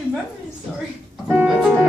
remember this story.